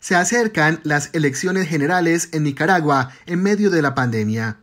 Se acercan las elecciones generales en Nicaragua en medio de la pandemia.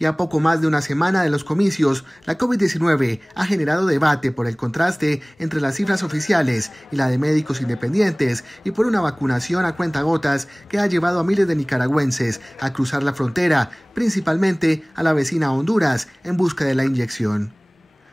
Y a poco más de una semana de los comicios, la COVID-19 ha generado debate por el contraste entre las cifras oficiales y la de médicos independientes y por una vacunación a cuentagotas que ha llevado a miles de nicaragüenses a cruzar la frontera, principalmente a la vecina Honduras, en busca de la inyección.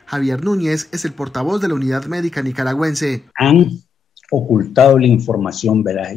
Javier Núñez es el portavoz de la Unidad Médica Nicaragüense ocultado la información veraz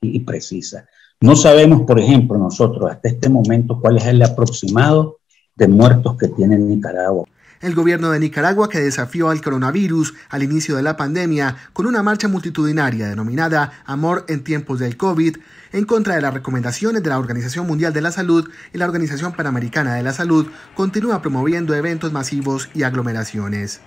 y precisa. No sabemos, por ejemplo, nosotros hasta este momento cuál es el aproximado de muertos que tiene Nicaragua. El gobierno de Nicaragua, que desafió al coronavirus al inicio de la pandemia con una marcha multitudinaria denominada Amor en tiempos del COVID, en contra de las recomendaciones de la Organización Mundial de la Salud y la Organización Panamericana de la Salud, continúa promoviendo eventos masivos y aglomeraciones.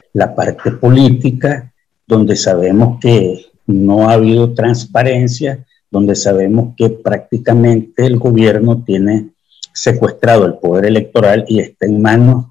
La parte política, donde sabemos que no ha habido transparencia, donde sabemos que prácticamente el gobierno tiene secuestrado el poder electoral y está en manos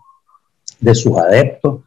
de sus adeptos.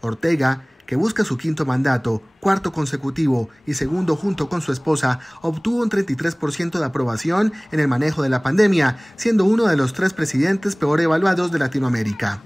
Ortega, que busca su quinto mandato, cuarto consecutivo y segundo junto con su esposa, obtuvo un 33% de aprobación en el manejo de la pandemia, siendo uno de los tres presidentes peor evaluados de Latinoamérica.